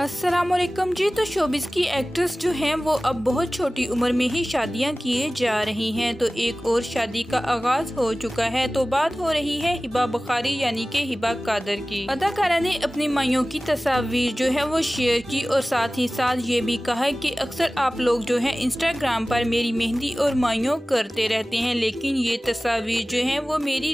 वालेकुम जी तो शोबिस की एक्ट्रेस जो हैं, वो अब बहुत छोटी उम्र में ही शादियाँ किए जा रही हैं। तो एक और शादी का आगाज़ हो चुका है तो बात हो रही है हिबा बुखारी, यानी कि हिबा कादर की। अदाकारा ने अपनी माइयों की तस्वीर जो है, वो शेयर की और साथ ही साथ ये भी कहा कि अक्सर आप लोग जो है, इंस्टाग्राम पर मेरी मेहंदी और माइयों करते रहते हैं, लेकिन ये तस्वीर जो है, वो मेरी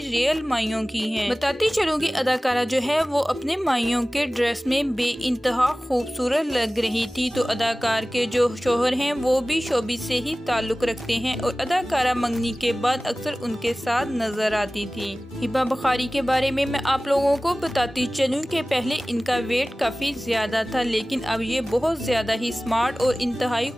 रियल माइयों की है। बताती चलूँगी अदाकारा जो है, वो अपने माइयों के ड्रेस में बे इंतहा खूबसूरत लग रही थी तो अदाकार के जो शोहर हैं, वो भी शोबी से ही ताल्लुक रखते हैं और अदाकारा मंगनी के बाद अक्सर उनके साथ नज़र आती थी। हिबा बुखारी के बारे में मैं आप लोगों को बताती चलूँ कि पहले इनका वेट काफ़ी ज़्यादा था, लेकिन अब ये बहुत ज़्यादा ही स्मार्ट और इंतहाई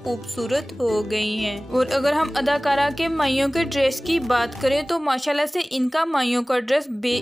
खूबसूरत हो गई हैं। और अगर हम अदाकारा के माइयों के ड्रेस की बात करें तो माशाल्लाह से इनका माइयों का ड्रेस बे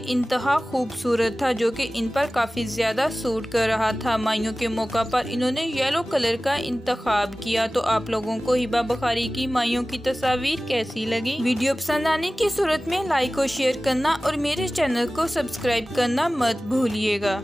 खूबसूरत था, जो कि इन पर काफ़ी ज़्यादा सूट कर रहा था। माइयों के मौका पर इन्होंने येलो कलर का इंतखाब किया। तो आप लोगों को हिबा बखारी की माइयों की तस्वीर कैसी लगी? वीडियो पसंद आने की सूरत में लाइक और शेयर करना और मेरे चैनल को सब्सक्राइब करना मत भूलिएगा।